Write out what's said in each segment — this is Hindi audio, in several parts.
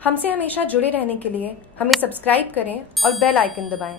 हमसे हमेशा जुड़े रहने के लिए हमें सब्सक्राइब करें और बेल आइकन दबाएँ।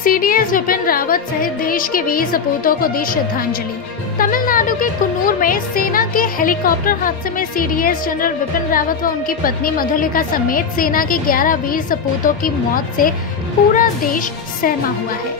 सीडीएस विपिन रावत सहित देश के वीर सपूतों को दी श्रद्धांजलि तमिलनाडु के कुन्नूर में सेना के हेलीकॉप्टर हादसे में सीडीएस जनरल विपिन रावत व उनकी पत्नी मधुलिका समेत सेना के 11 वीर सपूतों की मौत से पूरा देश सहमा हुआ है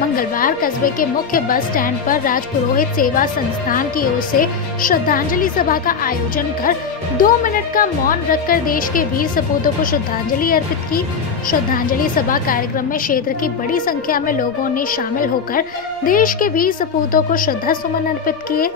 मंगलवार कस्बे के मुख्य बस स्टैंड पर राजपुरोहित सेवा संस्थान की ओर से श्रद्धांजलि सभा का आयोजन कर दो मिनट का मौन रखकर देश के वीर सपूतों को श्रद्धांजलि अर्पित की। श्रद्धांजलि सभा कार्यक्रम में क्षेत्र की बड़ी संख्या में लोगों ने शामिल होकर देश के वीर सपूतों को श्रद्धा सुमन अर्पित किए।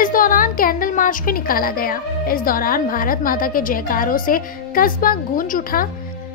इस दौरान कैंडल मार्च भी निकाला गया। इस दौरान भारत माता के जयकारों से कस्बा गूंज उठा।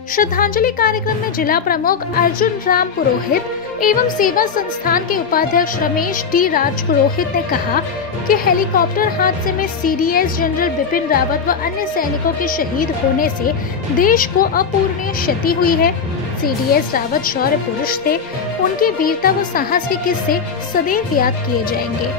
श्रद्धांजलि कार्यक्रम में जिला प्रमुख अर्जुन राम पुरोहित एवं सेवा संस्थान के उपाध्यक्ष रमेश डी राज पुरोहित ने कहा कि हेलीकॉप्टर हादसे में सीडीएस जनरल बिपिन रावत व अन्य सैनिकों के शहीद होने से देश को अपूर्णीय क्षति हुई है। सीडीएस रावत शौर्य पुरुष थे। उनकी वीरता व साहस के किस्से सदैव याद किए जाएँगे।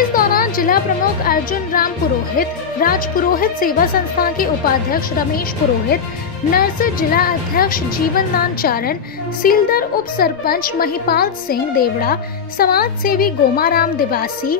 इस दौरान जिला प्रमुख अर्जुन राम पुरोहित, राज पुरोहित सेवा संस्थान के उपाध्यक्ष रमेश पुरोहित नरसर जिला अध्यक्ष जीवन दान चारण सीलदर उप सरपंच महिपाल सिंह देवड़ा, समाज सेवी गोमाराम दिवासी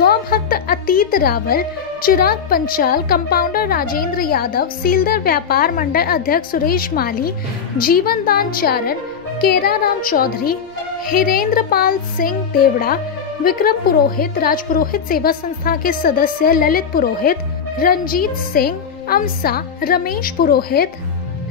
गौ भक्त अतीत रावल, चिराग पंचाल कंपाउंडर राजेंद्र यादव, सीलदर व्यापार मंडल अध्यक्ष सुरेश माली, जीवन दान चारण केरा राम चौधरी हिरेंद्र पाल सिंह देवड़ा, विक्रम पुरोहित राज पुरोहित सेवा संस्था के सदस्य ललित पुरोहित, रंजीत सिंह अमसा, रमेश पुरोहित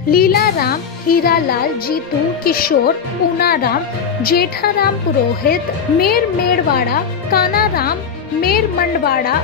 लीला राम हीरा लाल जीतू, किशोर ऊना राम जेठा राम पुरोहित, मेर मेड़वाड़ा काना राम मेर मंडवाड़ा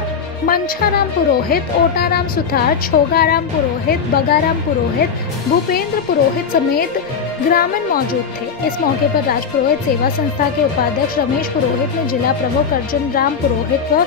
मंछाराम पुरोहित, ओटाराम सुथार, छोगाराम पुरोहित, बगाराम पुरोहित, भूपेंद्र पुरोहित समेत ग्रामीण मौजूद थे। इस मौके पर राज पुरोहित सेवा संस्था के उपाध्यक्ष रमेश पुरोहित ने जिला प्रमुख अर्जुन राम पुरोहित व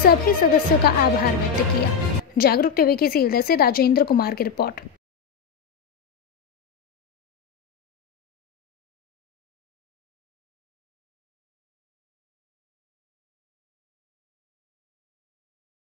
सभी सदस्यों का आभार व्यक्त किया। जागरूक टीवी की सीलदा से राजेंद्र कुमार की रिपोर्ट